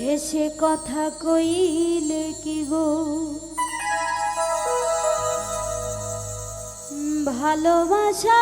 হেসে কথা কইলে কি গো? ভালোবাসা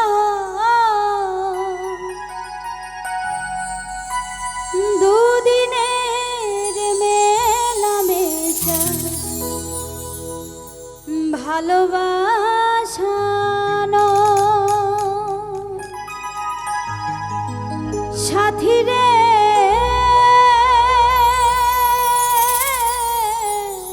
দুদিনের মেলা মেশা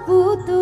ভালোবাসা পুতুল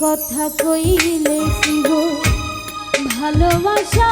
কথা কইলে কি গো ভালোবাসা?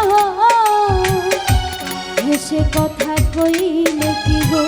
হেসে কথা কইলে কি গো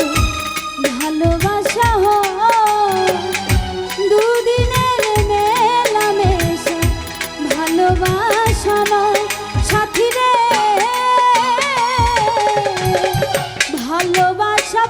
ভালোবাসা? দুদিনের মেলা মেশা ভালোবাসা নয় সাথী রে ভালোবাসা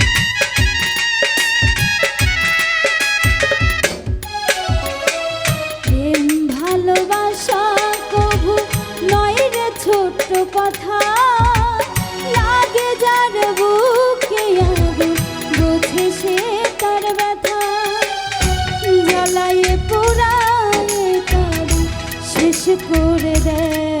করে দেয়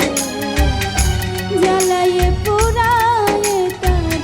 জ্বালায়ে পোড়ায় তার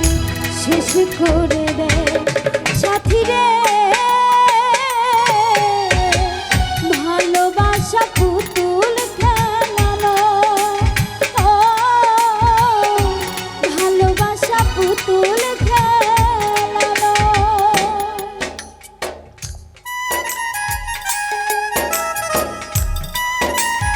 শেষ করে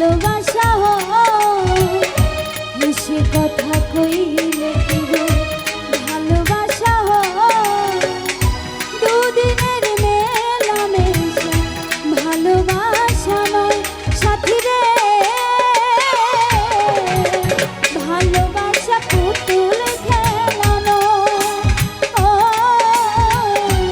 love.